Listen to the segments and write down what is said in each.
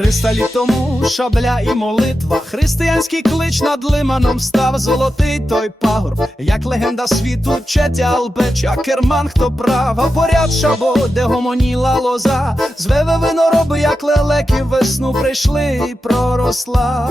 300 літ тому шабля і молитва. Християнський клич над лиманом став золотий той пагорб, як легенда світу Четя Албеча, керман, хто прав, а поряд шабо, де гомоніла лоза, звеве винороби, як лелеки весну прийшли і проросла.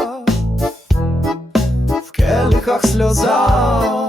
В келихах сльоза.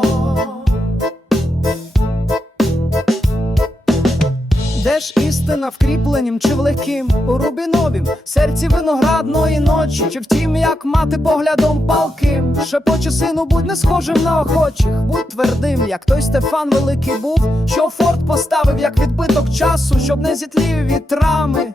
Де ж істина вкріпленім чи в легким у рубіновім? Серці виноградної ночі, чи втім, як мати поглядом палким, шепоче сину, будь не схожим на охочих, будь твердим, як той Стефан Великий був, що форт поставив як відбиток часу, щоб не зітлів вітрами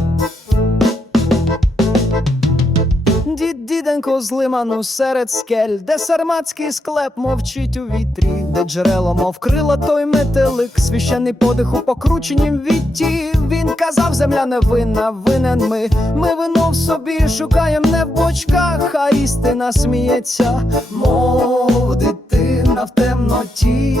Дід діденько з лиману серед скель, де сарматський склеп мовчить у вітрі, де джерело, мов крила той метелик, священний подих у покрученім вітті. Він казав, земля не винна, винен ми. Ми вино в собі шукаєм не в бочках, а істина сміється, мов дитина в темноті.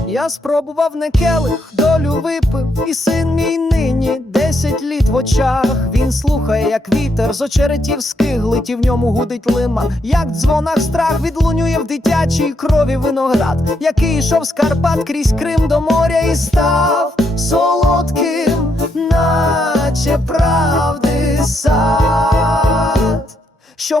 Я спробував не келих, долю випив, і син мій нині десять літ в очах. Він слухає, як вітер з очеретів скиглить, і в ньому гудить лиман. Як дзвонах страх відлунює в дитячій крові виноград, який йшов з Карпат крізь Крим до моря і став солодким, наче правди сад. Що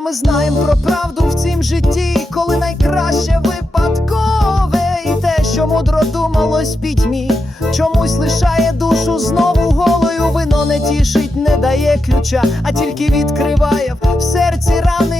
ми знаємо про правду в цім житті, коли найкраще випадкове, і те, що мудро думалось пітьмі, чомусь лишає. Вино тішить, не дає ключа, а тільки відкриває в серці рани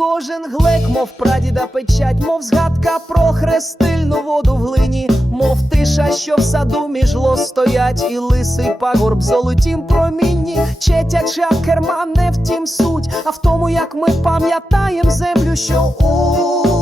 кожен глек, мов прадіда печать, мов згадка про хрестильну воду в глині, мов тиша, що в саду між лос стоять, і лисий пагорб золотім промінні, четя чи керман не тім суть, а в тому, як ми пам'ятаєм землю, що у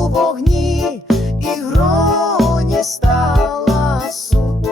вогні і гроні стала суть.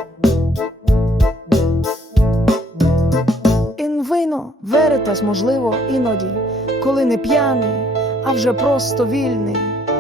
Інвино, веритас, можливо, іноді, коли не п'яний, а вже просто вільний,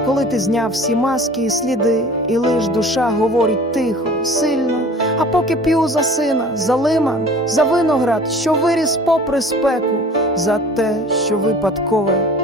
коли ти зняв всі маски і сліди, і лиш душа говорить тихо, сильно. А поки п'ю за сина, за лиман, за виноград, що виріс попри спеку, за те, що випадкове.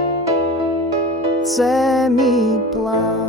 Це мій план.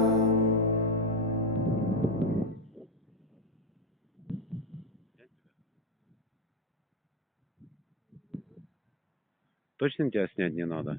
Точно тебя снять не надо?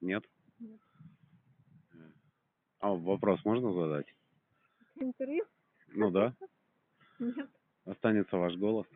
Нет. Нет? А вопрос можно задать? Интервью? Ну да. Нет. Останется ваш голос.